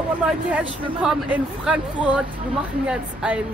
Hallo Leute, herzlich willkommen in Frankfurt. Wir machen jetzt ein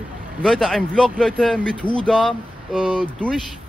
Leute, ein Vlog, Leute, mit Huda äh, durch,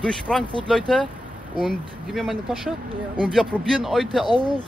durch Frankfurt, Leute. Und gib mir meine Tasche. Ja. Und wir probieren heute auch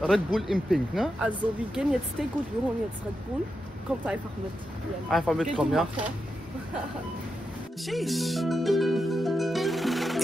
Red Bull im Pink, ne? Also wir gehen jetzt Steak gut, wir holen jetzt Red Bull. Kommt einfach mit. Einfach mitkommen, ja? Sheesh.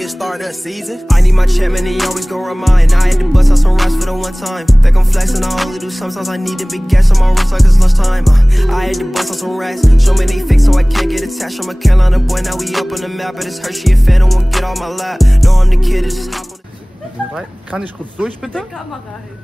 It's Stardust season. I need my check, man, they always gon' remind. I had to bust out some racks for the one time. Think I'm flexing, I only do sometimes. I need the big gas on my wrist like it's lunchtime. Uh, I had to bust out some racks. Show me they fake so I can't get attached. I'm a Carolina boy, now we up on the map. But it's Hershey and Fan, won't get on my lap. No, I'm the kid, it's just hop on the Kann ich kurz durch, bitte? Kamera halten.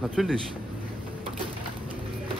Natürlich.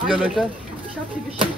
Hier, Leute. Ich hab die geschickt.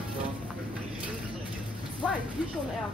Zwei, die schon er.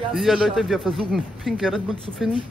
Ja, Hier. Leute, wir versuchen pinke Red Bull zu finden.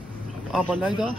Aber leider.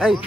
Ey,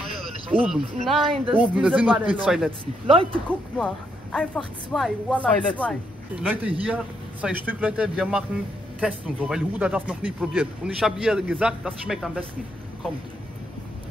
oben. Nein, das Oben, das diese sind noch die zwei letzten. Leute, guck mal. Einfach zwei. Voila, Zwei zwei. letzten. Leute, hier zwei Stück, Leute. Wir machen Test und so, weil Huda das noch nie probiert. Und ich habe ihr gesagt, das schmeckt am besten. Kommt.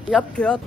Ihr habt gehört,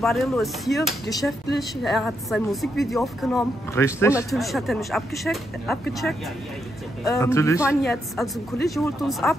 Barello ist hier geschäftlich. Er hat sein Musikvideo aufgenommen. Richtig. Und natürlich hat er mich abgecheckt. abgecheckt. Ähm, Natürlich. Wir fahren jetzt, also ein Kollege holt uns ab.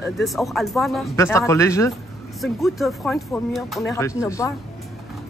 Der ist auch Albaner. Bester er hat, Kollege. ist ein guter Freund von mir und er hat Richtig. eine Bar.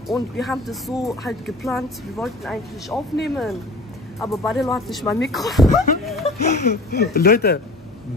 Und wir haben das so halt geplant. Wir wollten eigentlich aufnehmen. Aber Barello hat nicht mal ein Mikrofon. Leute,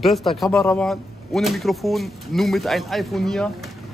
bester Kameramann, ohne Mikrofon, nur mit einem iPhone hier.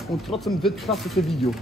Und trotzdem wird klasse für Video.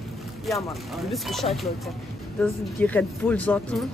ja, Mann. Ihr wisst Bescheid, Leute. Das sind die Red Bull-Sorten.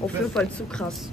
Auf jeden Fall zu krass.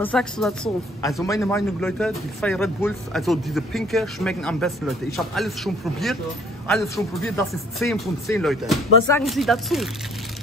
Was sagst du dazu? Also meine Meinung, Leute, die zwei Red Bulls, also diese pinke, schmecken am besten, Leute. Ich habe alles schon probiert, alles schon probiert. Das ist 10 von 10, Leute. Was sagen Sie dazu?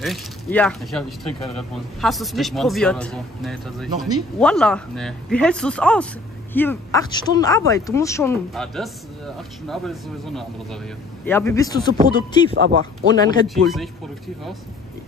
Echt? Ja. Ich, hab, ich trinke keinen Red Bull. Hast du es nicht Monster probiert? So. Nee, tatsächlich Noch nicht. nie? Wallah. Nee. Wie hältst du es aus? Hier acht Stunden Arbeit. Du musst schon. Ah, das, äh, 8 Stunden Arbeit ist sowieso eine andere Sache hier. Ja, wie bist du so produktiv aber? Und ein Red Bull. Sehe ich produktiv aus?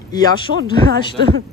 Ja, schon. Ja, stimmt.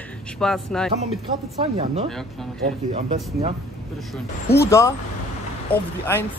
Spaß, nein. Kann man mit Karte zahlen, ja, ne? Ja, klar, natürlich. Okay, am besten, ja. Bitteschön. Huda auf die 1.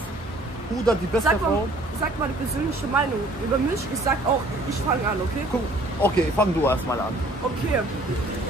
Huda die beste Sag mal, Frau. sag mal die persönliche Meinung über mich. Ich sag auch, ich fange an, okay? Guck, okay, fang du erstmal an. Okay.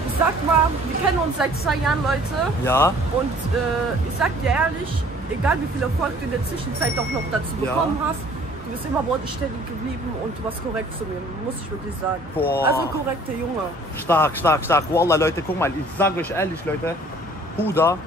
Ich sag mal, wir kennen uns seit zwei Jahren, Leute. Ja. Und äh, ich sag dir ehrlich, egal wie viel Erfolg du in der Zwischenzeit auch noch dazu Ja. bekommen hast, du bist immer bodenständig geblieben und du warst korrekt zu mir, muss ich wirklich sagen. Boah. Also korrekter Junge. Stark, stark, stark. Wallah, Leute, guck mal, ich sage euch ehrlich, Leute, Huda,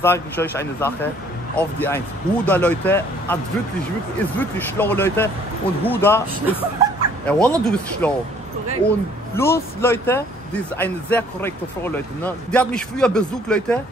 sage ich euch eine Sache, auf die Eins. Huda, Leute, hat wirklich, wirklich, ist wirklich schlau, Leute. Und Huda ist, ja, Wallah, du bist schlau. Korrekt. Und plus, Leute, die ist eine sehr korrekte Frau, Leute. Ne? Die hat mich früher besucht, Leute,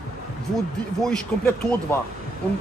wo, die, wo ich komplett tot war. Und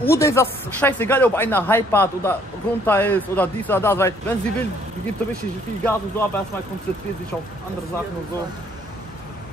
oder ist das scheißegal, ob einer Hype hat oder runter ist oder dies oder das, weil wenn sie will, gibt richtig viel Gas und so, aber erstmal konzentriert sich auf andere Sachen und so.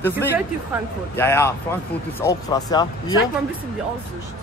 Gefällt Deswegen, dir Frankfurt? ja, ja, Frankfurt ist auch krass, ja. Hier, Zeig mal ein bisschen die Aussicht.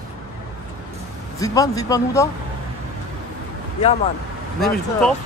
sieht man, sieht man Huda? Ja, Mann. Nehme ich gut auf?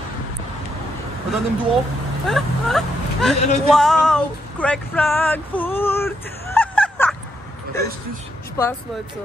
Und dann nimm du auf. Wow, Crack Frankfurt. Richtig. Spaß, Leute.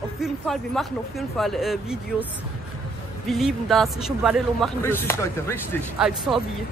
Auf jeden Fall, wir machen auf jeden Fall äh, Videos. Wir lieben das. Ich und Vanello machen das Richtig, Leute, richtig. als Hobby.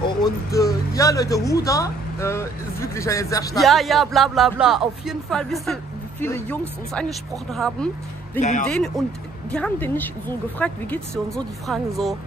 Und äh, ja, Leute, Huda äh, ist wirklich eine sehr starke Ja, ja, bla bla bla. Auf jeden Fall, wisst ihr, wie viele Jungs uns angesprochen haben, wegen Ja, ja. denen und die haben den nicht so gefragt, wie geht's dir und so, die fragen so,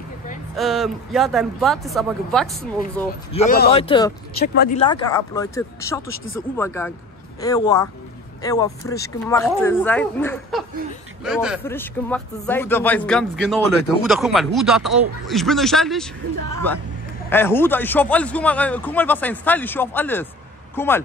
ähm, ja, dein Bart ist aber gewachsen und so. Ja, aber. Leute, checkt mal die Lage ab, Leute. Schaut euch diesen Übergang. Ewa, ewa, frisch gemachte Seiten. Ewa, Leute, frisch gemachte Seiten. Huda weiß ganz genau, Leute. Huda, guck mal, Huda hat auch. Ich bin euch ehrlich. Ey, Huda, ich schau auf alles. Guck mal, äh, guck mal, was ein Style. Ich schau auf alles. Guck mal,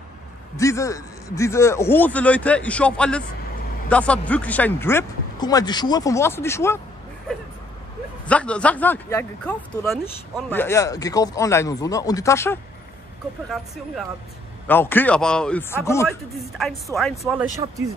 diese, diese Hose, Leute, ich schau auf alles. Das hat wirklich einen Drip. Guck mal, die Schuhe. Von wo hast du die Schuhe? Sag, sag, sag. Ja, gekauft oder nicht? Online. Ja, ja, gekauft online und so, ne? Und die Tasche? Kooperation gehabt. Ja, okay, aber ist Aber gut. Leute, die sieht eins zu eins, weil ich habe die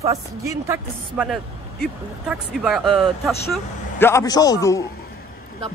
fast jeden Tag, das ist meine Üb tagsüber äh, Tasche. Ja, hab ich auch so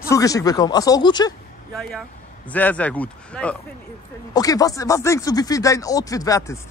zugeschickt bekommen. Hast du auch Gucci? Ja, ja. Sehr, sehr gut. Nein, Äh, Feli, Feli. okay, was, was denkst du, wie viel dein Outfit wert ist?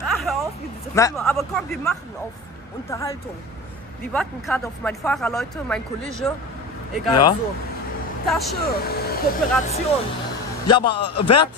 Ah, hör auf mit dieser. Filme. Aber komm, wir machen auf Unterhaltung. Wir warten gerade auf meinen Fahrer, Leute, mein Kollege. Egal Ja. so. Tasche, Kooperation. Ja, aber äh, Wert?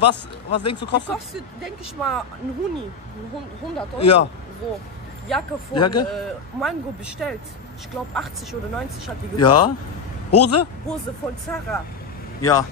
Was, was denkst du kostet? Kostet, denke ich mal, ein Huni. Ein Hun- 100 Euro. Ja. So. Jacke von Jacke? Äh, Mango bestellt. Ich glaube 80 oder 90 hat die gekostet. Ja. Hose? Hose von Zara. Ja.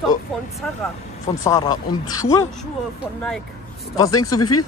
Top Oh. von Zara. Von Zara. Und Schuhe? Schuhe von Nike. Was denkst du, wie viel?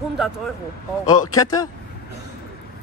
100 Euro. Äh, Kette?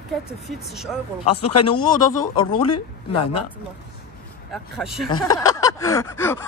Kette 40 Euro. Hast du keine Uhr oder so? Rolle? Nein, ne? Warte mal. Ja.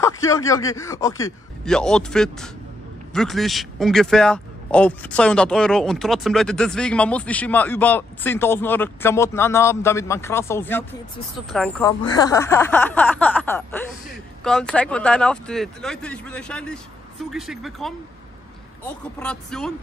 Okay, okay, okay, okay. Ihr Outfit wirklich ungefähr auf 200 Euro und trotzdem, Leute, deswegen, man muss nicht immer über 10.000 Euro Klamotten anhaben, damit man krass aussieht. ja, okay, jetzt bist du dran, komm. komm, zeig mal dein Auftritt. Leute, ich bin euch ehrlich zugeschickt bekommen. Auch Kooperation.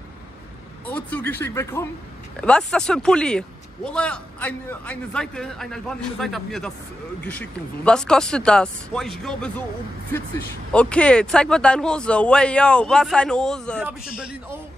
Auch zugeschickt bekommen. Was ist das für ein Pulli? Wallah, eine, eine Seite, eine albanische Seite hat mir das äh, geschickt und so. ne? Was kostet das? Boah, ich glaube so um 40. Okay, zeig mal deine Hose. Way, yo, was eine Die Hose. habe ich in Berlin auch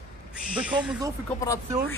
bekommen, so für Kooperation.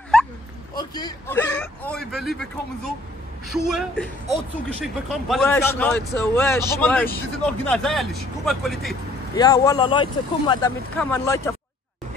okay, okay. Auch in Berlin bekommen so Schuhe auch zugeschickt bekommen. Wesh. Leute, wesh, Aber man wesh. die sind original, sei ehrlich. Guck mal Qualität. Ja, Walla, Leute, guck mal, damit kann man Leute.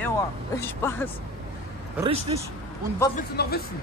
Ja, Spaß. Richtig. Und was willst du noch wissen?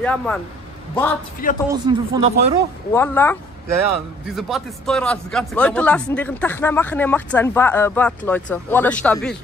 Ja, Mann. Bad 4500 Euro? Walla. Ja, ja, diese Bad ist teurer als die ganze Leute Klamotten. lassen deren Tachna machen, er macht sein ba äh, Bad, Leute. Walla, Richtig. stabil.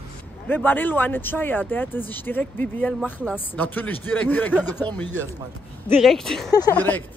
Wer Barillo eine Chaya, der hätte sich direkt BBL machen lassen. Natürlich, direkt, direkt diese Formel hier erstmal. Direkt. Direkt.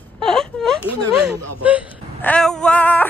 Ohne Wenn und Aber. Ewa.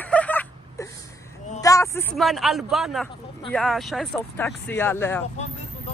Das ist mein Albaner. Ja, scheiß auf Taxi, ja, leer.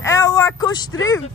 Ewa, Kustrim.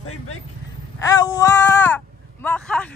Ewa. Mach an.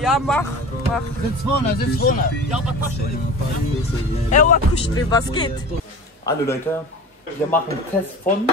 Ja, mach, mach. Sitz vorne, sitz vorne. Ja, aber Tasche ist. Ewa, Kustrim, was geht? Hallo Leute, wir machen einen Test von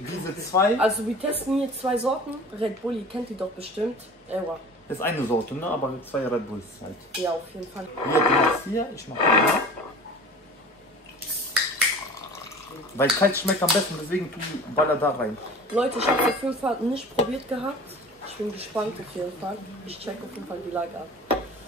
diese zwei. Also, wir testen hier zwei Sorten. Red Bull, ihr kennt die doch bestimmt. Ewa. Das ist eine Sorte, ne? aber zwei Red Bulls halt. Ja, auf jeden Fall. Hier, du machst hier, ich mach hier. Weil kalt schmeckt am besten, deswegen tu baller da rein. Leute, ich habe auf jeden Fall nicht probiert gehabt. Ich bin gespannt auf jeden Fall. Ich check auf jeden Fall die Lage ab.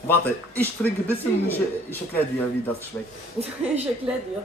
Warte, ich trinke ein bisschen und ich, ich erkläre dir, wie das schmeckt. Ich erkläre dir.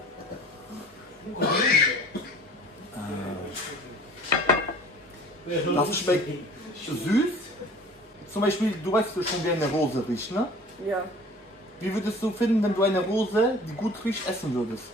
Das schmeckt süß. Zum Beispiel, du weißt schon, wie eine Rose riecht, ne? Ja, Wie würdest du finden, wenn du eine Rose, die gut riecht, essen würdest?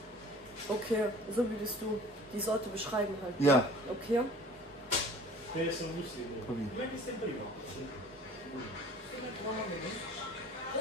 Okay. So würdest du die Sorte beschreiben halt. Ja. Okay.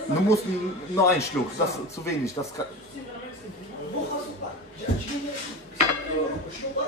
Du musst nur einen Schluck, das ist zu wenig. Das kann,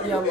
Ja, Mann.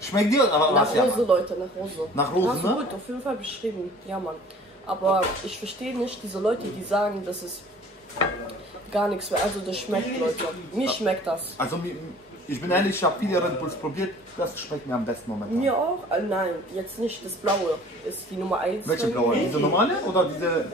schmeckt dir aber Nach was? Ja. Rose, Leute, nach Rose. Nach Rose, Hast ne? gut auf jeden Fall beschrieben. Ja, Mann. Aber ich verstehe nicht diese Leute, die sagen, das ist gar nichts mehr. Also das schmeckt, Leute. Mir schmeckt das. Also ich bin ehrlich, ich habe viele Red Bulls probiert. Das schmeckt mir am besten momentan. Mir auch? Äh, nein, jetzt nicht. Das Blaue ist die Nummer 1. Welche blaue? Diese normale oder diese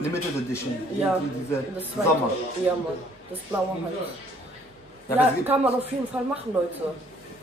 Limited Edition? Die- Ja, Die, diese das zweite. Sommer. Ja, Mann. Das Blaue halt. Ja, Ja, kann man auf jeden Fall machen, Leute.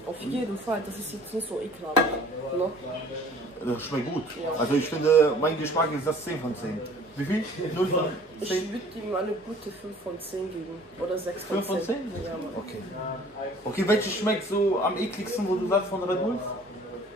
Auf jeden Fall. Das ist jetzt nicht so ekelhaft. Ne? Das schmeckt gut. Also ich finde, mein Geschmack ist das 10 von 10. Wie viel? 0 von Ich 10? würde ihm eine gute 5 von 10 geben. Oder 6 von 5 von 10. 10? Ja, Mann. Okay. Okay, welche schmeckt so am ekligsten, wo du sagst von Red Bulls?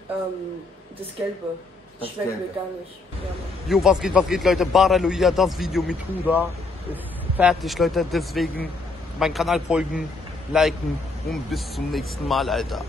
Ähm, das Gelbe. Das Schmeckt mir Gelbe. gar nicht. Ja, Mann. Jo, was geht, was geht, Leute? Baraluia, das Video mit Huda ist fertig, Leute. Deswegen meinen Kanal folgen, liken und bis zum nächsten Mal, Alter.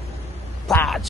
Patsch!